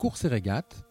Course et régate.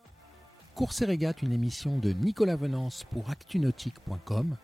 Course et régate, une émission de Nicolas Venance pour actunautique.com.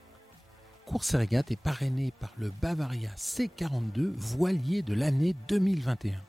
Course et régate est parrainée par le Bavaria C42, voilier de l'année 2021.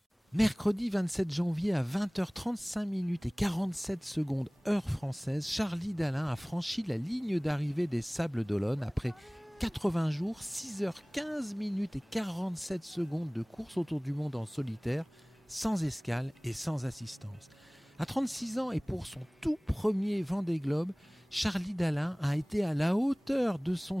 Mercredi 27 janvier à 20h35 minutes et 47 secondes heure française, Charlie Dalin a franchi la ligne d'arrivée des Sables d'Olonne après 80 jours, 6h15 minutes et 47 secondes de course autour du monde en solitaire, sans escale et sans assistance. À 36 ans et pour son tout premier Vendée Globe, Charlie Dalin a été à la hauteur de son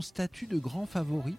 statut de grand favori,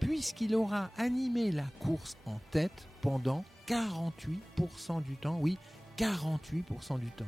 puisqu'il aura animé la course en tête pendant 48% du temps. Oui, 48% du temps.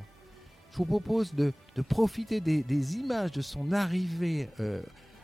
Je vous propose de, profiter des, images de son arrivée euh,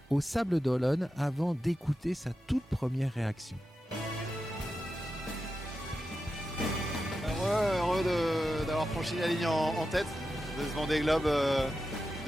au Sable d'Olonne avant d'écouter sa toute première réaction. Franchi la ligne en, tête de ce Vendée Globe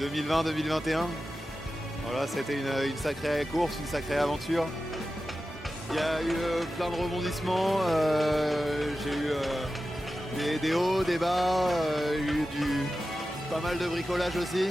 2020-2021. Euh, voilà, c'était une, sacrée course, une sacrée aventure. Il y a eu euh, plein de rebondissements, euh, j'ai eu des, hauts, des bas, eu du, pas mal de bricolage aussi.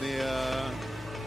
mais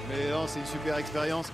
mais non, c'est une super expérience.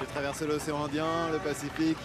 J'ai traversé l'océan Indien, le Pacifique,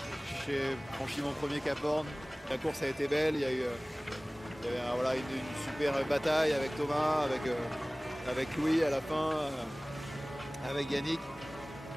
j'ai franchi mon premier Cap Horn. La course a été belle, il y a eu, euh, une, super bataille avec Thomas, avec, euh, Louis à la fin, avec Yannick.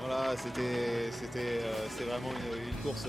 Voilà, c'était, vraiment une, course,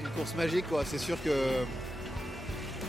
une course magique. C'est sûr que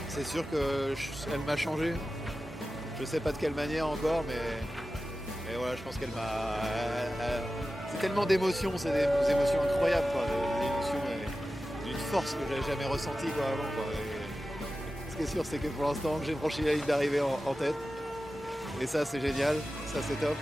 c'est sûr qu'elle m'a changé. Je ne sais pas de quelle manière encore, mais et voilà, je pense qu'elle m'a. C'est tellement d'émotions, c'est des, émotions incroyables, quoi. Des, émotions d'une force que j'avais jamais ressentie quoi, avant. Ce qui est sûr, c'est que pour l'instant, j'ai franchi la ligne d'arrivée en, tête. Et ça, c'est génial, ça, c'est top.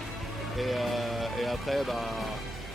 Et, euh, après, bah,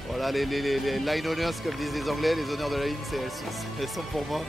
voilà, les, line owners, comme disent les Anglais, les honneurs de la ligne, elles, sont pour moi.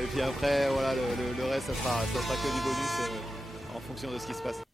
Et puis après, voilà, le, reste, ça sera, ça sera que du bonus euh, en fonction de ce qui se passe.